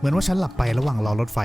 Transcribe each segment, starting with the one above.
เหมือนว่าฉันหลับไประหว่างรอรถไฟ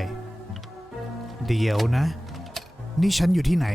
เดี๋ยวนะ นี่ฉันอยู่ที่ไหน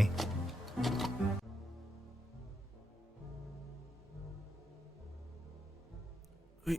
เฮ้ย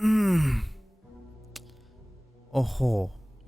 อืมโอ้โห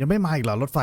ยังไม่มาอีกเหรอรถไฟ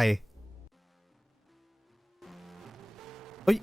เฮ้ย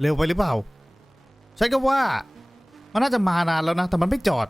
เร็วไปหรือเปล่า ใช่ก็ว่า มันน่าจะมานานแล้วนะ แต่มันไม่จอด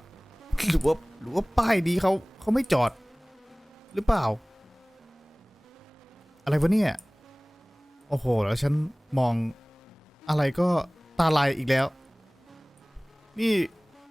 หรือว่าหรือว่าป้ายดีเขาเขาไม่จอด หรือเปล่า อะไรวะเนี่ย โอ้โห แล้วฉันมองอะไรก็ตาลายอีกแล้ว นี่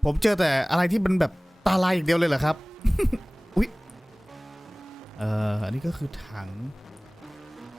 ผมเจอแต่อะไรที่มันแบบตาลายอย่างเดียวเลยเหรอครับ อุ๊ย เอ่อ อันนี้ก็คือถัง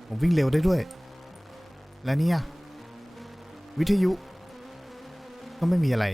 ผมวิ่งเร็วได้ด้วย และเนี่ย วิทยุ ก็ไม่มีอะไร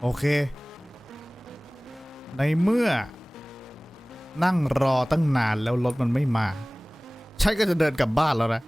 โอเค ในเมื่อ นั่งรอตั้งนานแล้วรถมันไม่มาฉันก็จะเดินกลับบ้านแล้วนะ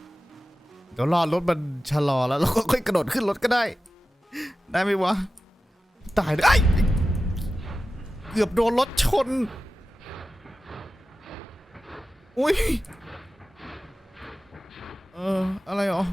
เดี๋ยวรอรถมันชะลอแล้วเราก็ค่อยกระโดดขึ้นรถก็ได้ ได้ไหมวะ ตายเลยไอ้ยเกือบโดนรถชน อุ้ย เออ อะไรอ๋อ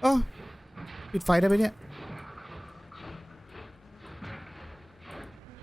เออปิดไฟได้ไหมเนี่ย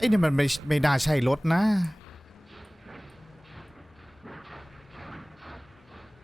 อ้นี่มันไม่ไม่น่าใช่รถนะ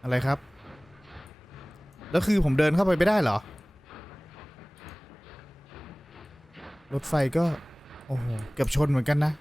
อะไรครับ แล้วคือผมเดินเข้าไปไม่ได้เหรอ รถไฟก็ โอ้โห เกือบชนเหมือนกันนะ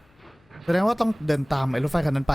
แสดงว่าต้องเดินตามไอ้รถไฟคันนั้นไป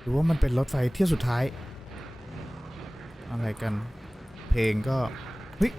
หรือว่ามันเป็นรถไฟเที่ยวสุดท้าย อะไรกัน เพลงก็เฮ้ย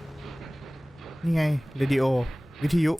นี่ไงเรดิโอ วิทยุ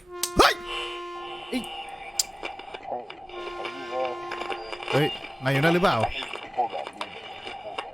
เฮ้ย นายอยู่นั่นหรือเปล่า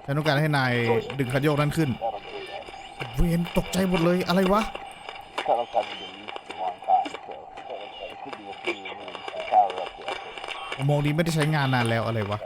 ฉันต้องการให้นายดึงคันโยกนั้นขึ้น เวียนตกใจหมดเลย อะไรวะ อุโมงค์นี้ไม่ได้ใช้งานนานแล้วอะไรวะ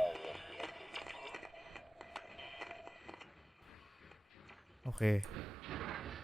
โอเค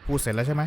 พูดเสร็จแล้วใช่ไหม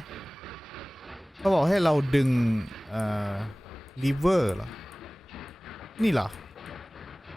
เขาบอกให้เราดึงเอ่อลีเวอร์เหรอ นี่เหรอ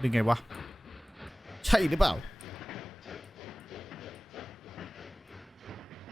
ดึงไงวะ ใช่หรือเปล่า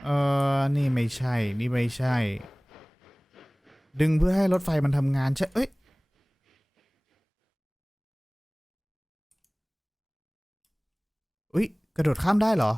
เอ่อนี่ไม่ใช่ นี่ไม่ใช่ ดึงเพื่อให้รถไฟมันทำงานใช่ เอ้ย อุ้ย กระโดดข้ามได้เหรอ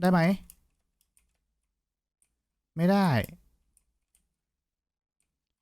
ได้ไหม ไม่ได้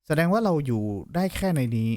แสดงว่าเราอยู่ได้แค่ในนี้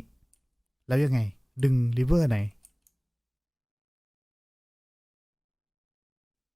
แล้วยังไง ดึงริเวอร์ไหน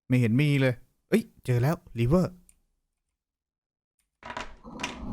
ไม่เห็นมีเลย เอ้ย เจอแล้วริเวอร์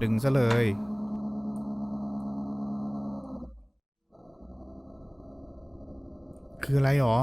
ดึงซะเลย คืออะไรหรอ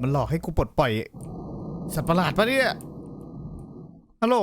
มันหลอกให้กูปลดปล่อย สัตว์ประหลาดปะเนี่ย ฮัลโหล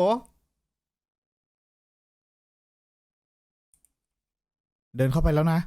เดินเข้าไปแล้วนะ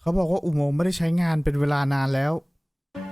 เขาบอกว่าอุโมงค์ไม่ได้ใช้งานเป็นเวลานานแล้ว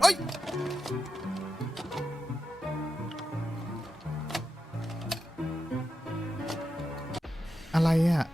เอ้ยอะไรอะ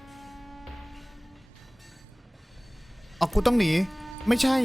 ออกกูต้องหนี ไม่ใช่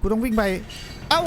กูต้องวิ่งไป เอ้า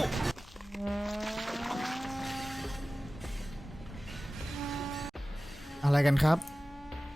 อะไรกันครับ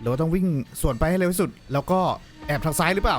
หรือว่าต้องวิ่งสวนไปให้เร็วที่สุด แล้วก็แอบทางซ้ายหรือเปล่า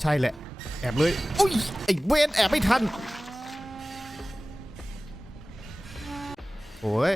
ใช่แหละ แอบเลยอุ้ยไอ้เวนแอบไม่ทันโอ้ย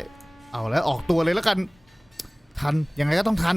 เอาแล้วออกตัวเลยแล้วกัน ทันยังไงก็ต้องทัน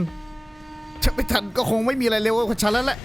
ถ้าไม่ทันก็คงไม่มีอะไรเร็วกว่าฉันแล้วแหละ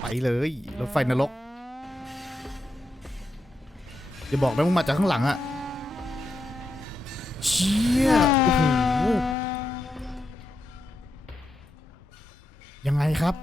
ไปเลยรถไฟนรกอย่าบอกนะมึงมาจากข้างหลังอะเชี่ยโอ้โห ครับ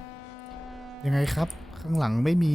ยังไงครับ ข้างหลังไม่มี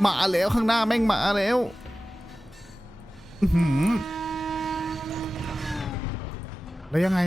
หมาแล้วข้างหน้าแม่งหมาแล้วอื้อหือแล้วยังไง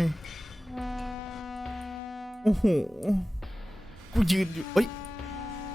โอ้โห กูยืนอยู่เอ้ย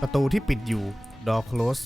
ประตูที่ปิดอยู่ door close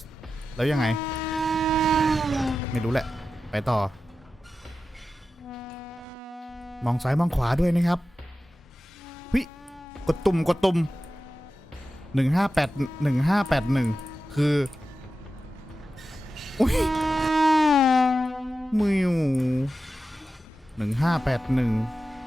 แล้วยังไง ไม่รู้แหละ ไปต่อ มองซ้ายมองขวาด้วยนะครับวิกดตุ่มกดตุ่ม หนึ่งห้าแปดหนึ่งห้าแปดหนึ่งคืออุ้ยมิวหนึ่งห้าแปดหนึ่ง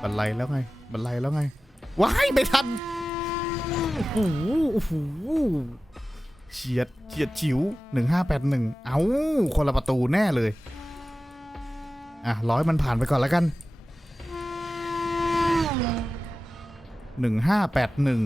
บันไลแล้วไง บันไลแล้วไง ว้าย ไม่ทันโอ้โหโอ้โหเฉียดเฉียดฉิวหนึ่งห้าแปดหนึ่งเอ้า คนละประตูแน่เลย อะ ร้อยมันผ่านไปก่อนแล้วกันหนึ่งห้าแปดหนึ่ง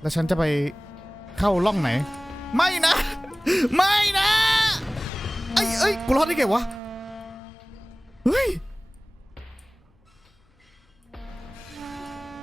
แล้วฉันจะไป เข้าล่องไหน ไม่นะ ไม่นะไอ้เอ้ยกูรอดได้ไงวะเฮ้ย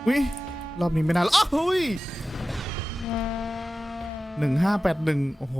วิรอบนี้ไม่น่าแล้วอ้าวเฮ้ยหนึ่งห้าแปดหนึ่งโอ้โห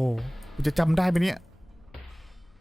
กูจะจำได้ไหมเนี่ย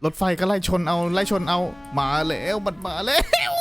รถไฟก็ไล่ชนเอาไล่ชนเอามาแล้วมันมาแล้ว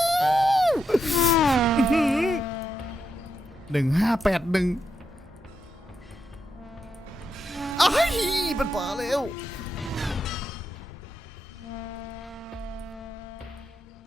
หนึ่งห้าแปดหนึ่ง ยมันมาแล้ว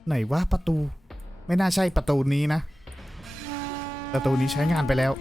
ไหนวะประตู ไม่น่าใช่ประตูนี้นะ ประตูนี้ใช้งานไปแล้ว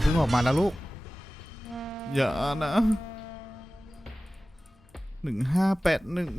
เพิ่งออกมานะลูก อย่านะหนึ่งห้าแปดหนึ่ง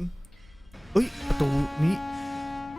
เอ้ย ประตูนี้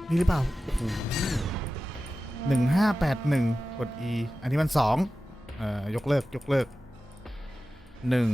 นี่หรือเปล่าโอ้โหหนึ่งห้าแปดหนึ่งกด E อันนี้มันสองเอ่อ ยกเลิก ยกเลิกหนึ่ง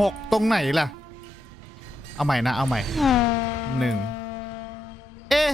หกตรงไหนล่ะ เอาใหม่นะ เอาใหม่หนึ่งเอ๊ะ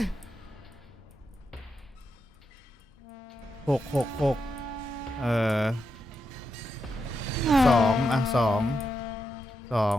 หกหกหกเอ่อสองอะสองสอง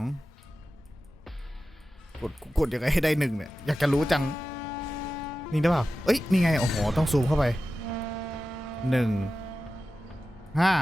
กดกดยังไงให้ได้หนึ่งเนี่ย อยากจะรู้จัง นี่ได้เปล่าเอ้ย นี่ไง โอ้โห ต้องซูมเข้าไปหนึ่งห้า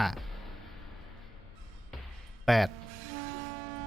แปด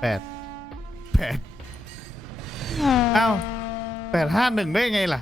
แปดแปดอ้าวแปดห้าหนึ่งได้ไงล่ะ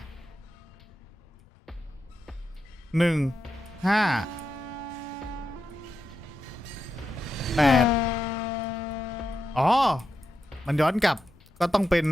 หนึ่งห้าแปดอ๋อ มันย้อนกลับก็ต้องเป็น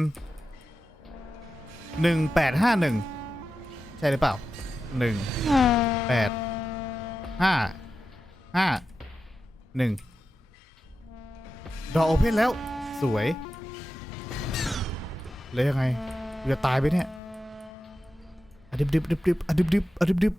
หนึ่งแปดห้าหนึ่งใช่หรือเปล่าหนึ่งแปดห้าห้าหนึ่ง ดอโอเพนแล้ว สวย แล้วยังไงกูจะตายไปเนี่ยอะดิบดิบดิบดิบอะดิบดิบอะดิบดิบ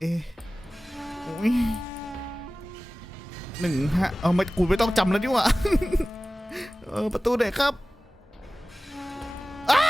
เอะโอ้ยหนึ่งฮะเอาไม่กูไม่ต้องจำแล้วนี่หว่า เออประตูไหนครับอ้า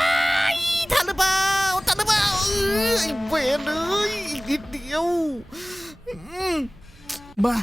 ยทันหรือเปล่าทันหรือเปล่าเออไอ้เวรเลยอีกนิดเดียว อืมบ้า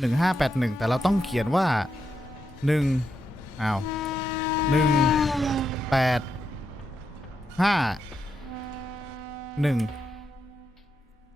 หนึ่งห้าแปดหนึ่งแต่เราต้องเขียนว่าหนึ่งอ้าวหนึ่งแปดห้าหนึ่ง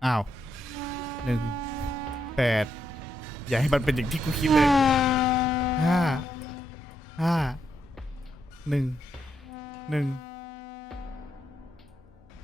อ้าวหนึ่งแปดอย่าให้มันเป็นอย่างที่กูคิดเลยห้าห้าหนึ่งหนึ่ง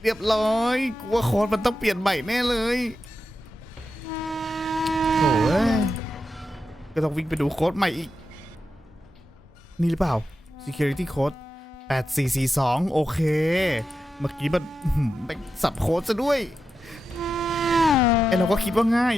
เรียบร้อยกูว่าโค้ดมันต้องเปลี่ยนใหม่แน่เลย ก็ต้องวิ่งไปดูโค้ดใหม่อีก นี่หรือเปล่า security code 8442 โอเค เมื่อกี้มันแม่สับโค้ดซะด้วยไอเราก็คิดว่าง่าย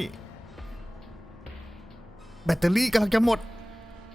แบตเตอรี่กำลังจะหมด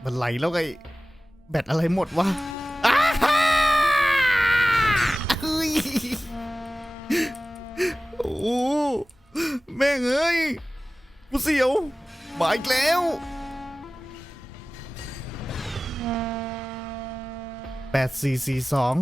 มันไหลแล้วไง แบตอะไรหมดวะโอ้แม่งเอ้ยกูเสียวมาอีกแล้ว แปดสี่สี่สอง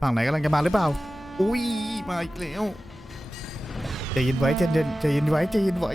ฝั่งไหนกำลังจะมาหรือเปล่า อุ้ย มาอีกแล้วใจเย็นไว้ใจเย็นใจเย็นไว้ใจเย็นไว้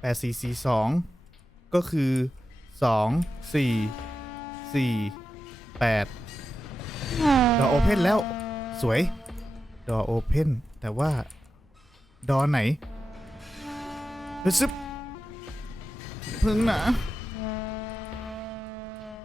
แปดสี่สี่สองก็คือสองสี่สี่แปดดอโอเพนแล้ว สวย ดอโอเพนแต่ว่า ดอไหนเฮ้ยซึบพึ่งนะ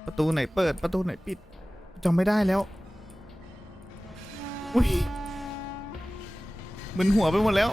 ประตูไหนเปิดประตูไหนปิดจำไม่ได้แล้วอุ้ยมึนหัวไปหมดแล้ว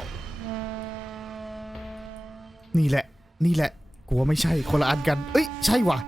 นี่แหละ นี่แหละกลัวไม่ใช่คนละอันกัน เอ้ย ใช่ว่ะ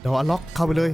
เดี๋ยวอันล็อกเข้าไปเลย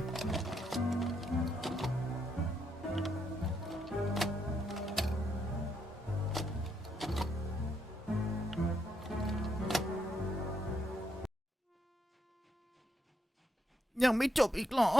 ยังไม่จบอีกหรอ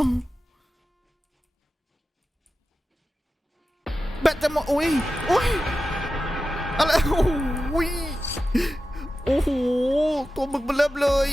แบตจะหมดโอ้ยโอ้ยอะไรโอ้ยโอ้โห ตัวมึกมันเริ่มเลย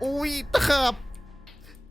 โอ้ยตะขาบ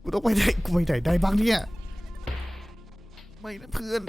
กูต้องไปไหนกูไปไหนได้บ้างเนี่ย ไม่นะเพื่อน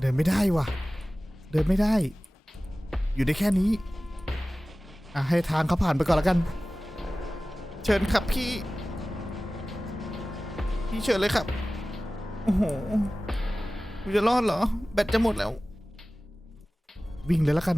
เดินไม่ได้ว่ะ เดินไม่ได้ อยู่ได้แค่นี้ อะให้ทางเขาผ่านไปก่อนแล้วกัน เชิญครับพี่ พี่เชิญเลยครับ โอ้โหกูจะรอดเหรอ แบตจะหมดแล้ว วิ่งเลยแล้วกัน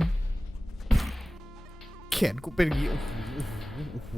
แขนกูเป็นอย่างนี้โอ้โหโอ้โห โอ้โห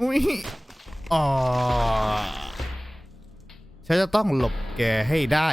อุ้ยอ๋อฉันจะต้องหลบแกให้ได้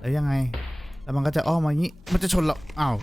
แล้วยังไง แล้วมันก็จะอ้อมมาอย่างนี้ มันจะชนเราอ้าว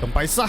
จงไปซะ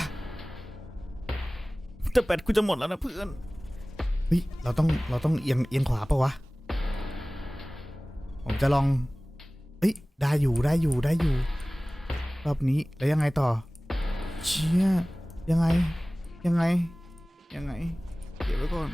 แต่แบตกูจะหมดแล้วนะเพื่อน เฮ้ยเราต้องเราต้องเอียงเอียงขวาปะวะ ผมจะลองเอ้ยได้อยู่ได้อยู่ได้อยู่ รอบนี้แล้วยังไงต่อ เชี่ยยังไง ยังไง ยังไงเก็บไว้ก่อน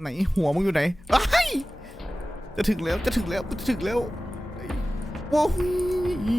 ไหนหัวมึงอยู่ไหนอ้ยจะถึงแล้วจะถึงแล้วจะถึงแล้วเฮ้ยโว้ย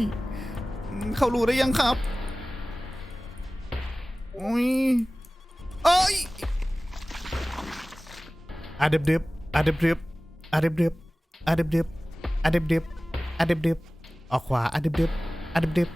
เข้ารูได้ยังครับโอ้ยเอ้ย อาเดบเดบอาเดบเดบอาเดบเดบอาเดบเดบอาเดบเดบอาเดบเดบออกขวาอาเดบเดบอาเดบเดบ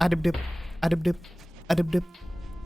อาเดบเดบอาเดบเดบอาเดบเดบ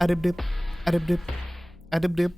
อาเดบเดบอาเดบเดบอาเดบเดบ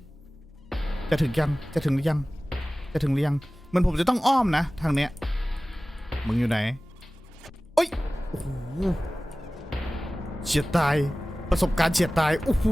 จะถึงยังจะถึงหรือยัง จะถึงหรือยังมันผมจะต้องอ้อมนะ ทางเนี้ยมึงอยู่ไหนโอ้ยโอ้โหเฉียดตายประสบการณ์เฉียดตายโอ้โห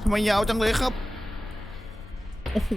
ทำไมยาวจังเลยครับ โอ้โห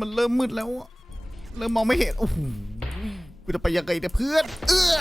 มันเริ่มมืดแล้ว เริ่มมองไม่เห็น โอ้โหกูจะไปยังไงเนี่ยเพื่อน เอื้อ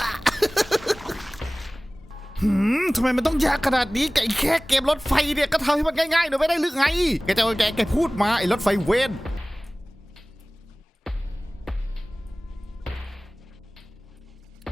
หืมทำไมมันต้องยากขนาดนี้ไก่แค่เกมรถไฟเนี่ยก็ทำให้มันง่ายๆหน่อยไม่ได้หรือไงแกจะแกแกพูดมาไอ้รถไฟเวน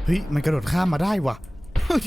เฮ้ยมันกระโดดข้ามมาได้ว่ะเฮ้ย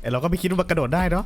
ไอเราก็ไม่คิดว่ามันกระโดดได้เนาะ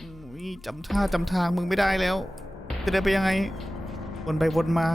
อุ้ยจำท่าจำทางมึงไม่ได้แล้ว จะเดินไปยังไง วนไปวนมา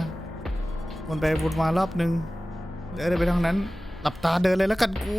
วนไปวนมารอบหนึ่งเดินไปทางนั้น หลับตาเดินเลยแล้วกันกู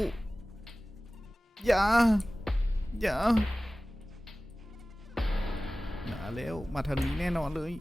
อย่า อย่ามาแล้วมาทางนี้แน่นอนเลย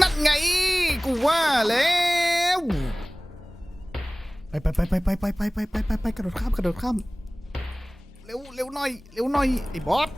นั่นไง กูว่าแล้วไปไปไปไปไปไปไปไปไปไปไปกระโดดข้ามกระโดดข้าม เร็วเร็วหน่อย เร็วหน่อยไอ้บอส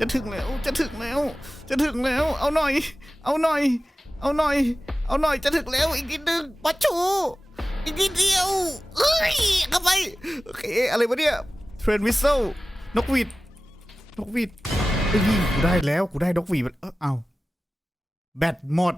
จะถึงแล้ว จะถึงแล้ว จะถึงแล้ว เอาหน่อย เอาหน่อย เอาหน่อย เอาหน่อย จะถึงแล้ว อีกนิดนึงปัชชู อีกนิดเดียวเอ้ยเข้าไป โอเค อะไรวะเนี่ย เทรนวิสเซลนกหวีด นกหวีดเอ้ยกูได้แล้ว กูได้นกหวีดเออเอาแบตหมด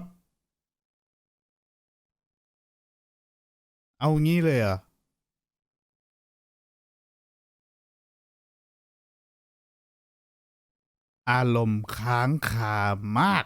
เอางี้เลยอะ อารมณ์ค้างคามาก